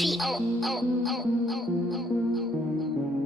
T O O O O O. W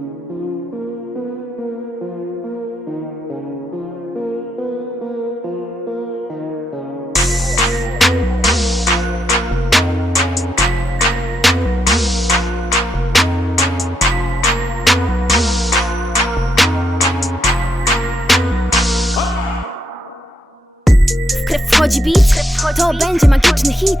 krew wchodzi beat, to będzie magiczny hit.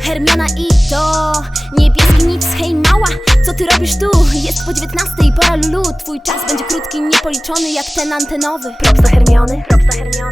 Hermiona i to niebieski nic Hej mała, co ty robisz tu? Jest po 19 i pora lulu. Twój czas będzie krótki, niepoliczony jak ten antenowy. Props Hermiony.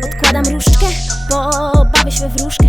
Odkładam różdżkę, bo bawię się we wróżkę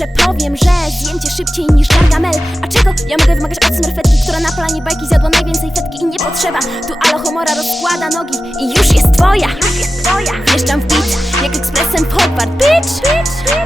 Przepowiem, że zdjęcie szybciej niż Gargamel. A czego ja mogę wymagać od smerfetki, która na planie bajki zjadła najwięcej fetki i nie potrzeba? Tu alohomora rozkłada nogi i już jest twoja. Już Wjeżdżam w beat, jak ekspresem w Hogwart, bitch.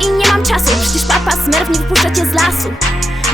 I nie mam czasu, przecież papa smerf nie wypuszcza cię z lasu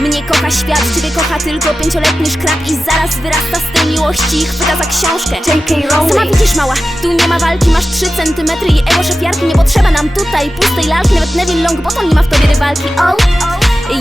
mnie kocha świat, ciebie kocha tylko pięcioletni szkrab I zaraz wyrasta z tej miłości. I chwyta za książkę. J.K. Rowling. Sama widzisz mała, tu nie ma walki, masz 3 centymetry i ego szefiarki. Nie potrzeba nam tutaj pustej lalki, nawet Neville Longbottom nie ma w tobie rywalki. Oh,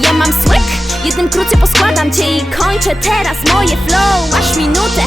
ja mam słyk, jednym krócie poskładam cię i kończę teraz moje flow. Masz minutę,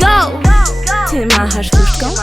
go! Ty machasz nóżką,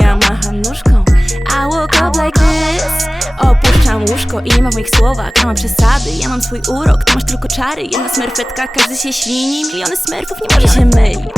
ja macham nóżką I woke up like this. Opuszczam łóżko i nie ma w moich słowach Nie mam przesady, ja mam swój urok. Ty masz tylko czary, jedna smerfetka Każdy się ślini, miliony smerfów Nie może się mylić.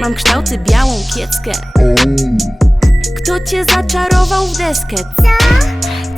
Mam kształty, białą kieckę. Kto cię zaczarował w deskę?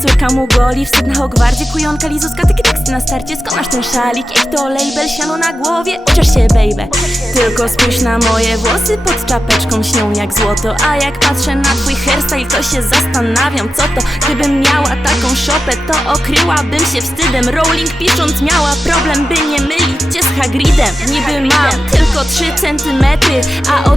Córka mu goli, wstyd na Hogwardzie Kujonka, lizuska, takie teksty na starcie. Skąd masz ten szalik? Ich to label, siano na głowie. Uciesz się, baby. Tylko spójrz na moje włosy. Pod czapeczką śnią jak złoto. A jak patrzę na twój hairstyle To się zastanawiam, co to. Gdybym miała taką szopę To okryłabym się wstydem. Rowling pisząc miała problem By nie mylić cię z Hagridem. Niby mam tylko 3 centymetry A o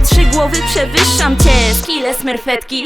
trzy głowy przewyższam cię. Skille smerfetki.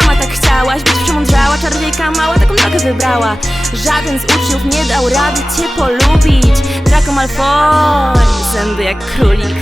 Sama tak chciałaś być przemądrzała Czarodziejka mała taką drogę wybrała. Żaden z uczniów nie dał rady cię polubić. Draco Malfoy Zęby jak królik.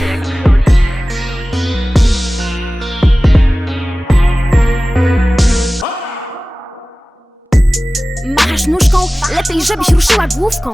Machasz nóżką, lepiej żebyś ruszyła główką.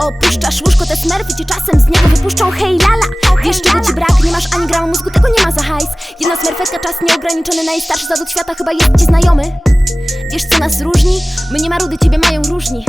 Opuszczasz łóżko, te smerfy cię czasem z niego wypuszczą. Hej lala, wiesz czego ci brak, nie masz ani grama mózgu, tego nie ma za hajs. Jedna smerfetka, czas nieograniczony, najstarszy zawód świata chyba jest ci znajomy Wiesz co nas różni? My nie marudy, ciebie mają różni.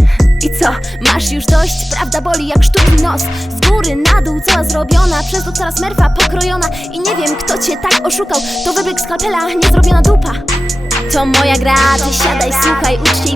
I co, masz już dość? Prawda boli jak sztuki nos. Z góry na dół cała zrobiona? Przez doktora Smurfa pokrojona. I nie wiem kto cię tak oszukał. To wybieg skalpela, nie zrobiona dupa. To moja gra, ty siadaj, słuchaj, ucz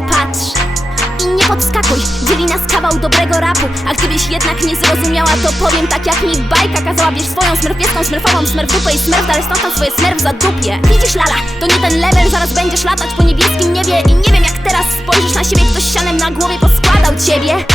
dzieli nas kawał dobrego rapu. A gdybyś jednak nie zrozumiała, to powiem tak jak mi bajka kazała. Bierz swoją smerfieską, smerfową, smerf dupę i smerf dalej stąd tam swoje smerf za dupie Widzisz lala, to nie ten level, zaraz będziesz latać po niebieskim niebie. I nie wiem jak teraz spojrzysz na siebie, ktoś sianem na głowie poskładał ciebie.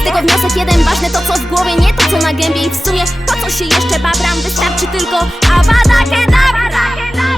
Z tego wniosek jeden ważny, to co w głowie, nie to co na gębie. I w sumie po co się jeszcze babram, wystarczy tylko Avada Kedavra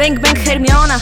bang, bang, Hermiona.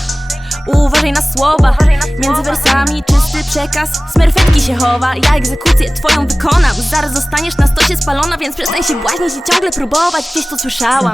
Uważaj na słowa. Między wersami czysty przekaz. Smerfetki się chowa. Ja egzekucję twoją wykonam. Zaraz zostaniesz na stosie spalona Więc przestań się błaźnić i ciągle próbować Gdzieś to słyszałam.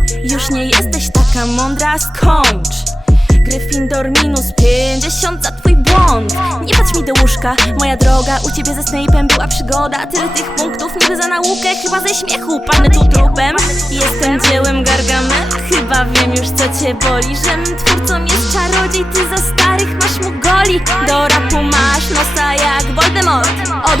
Już nie jesteś taka mądra, skończ Gryffindor minus 50 za twój błąd. Nie patrz mi do łóżka, moja droga U ciebie ze Snape'em była przygoda. Tyle tych punktów niby za naukę Chyba ze śmiechu. Padnę tu trupem Jestem dziełem Gargamela Chyba wiem już co cię boli Żem twórcą jest czarodziej Ty za starych masz mu goli. Do rapu masz nosa jak Voldemort. Od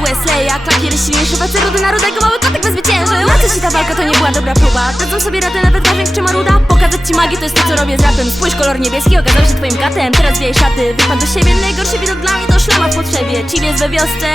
Wesleya klakier silniejszy Wacy rudy na rudego mały kotek by zwyciężył Na co ci ta walka to nie była dobra próba. Dadzą sobie radę nawet ważek czy maruda Pokazać ci magię to jest to co robię z rapem. Spójrz kolor niebieski okazał się twoim katem Teraz wiej szaty, wypadł do siebie Najgorszy widok dla mnie to szlama w potrzebie. Ci jest we wiosce,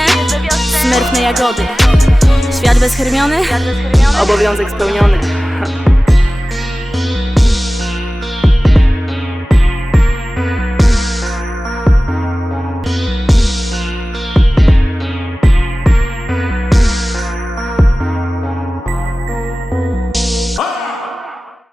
smerfne jagody. Świat bez Hermiony? Obowiązek spełniony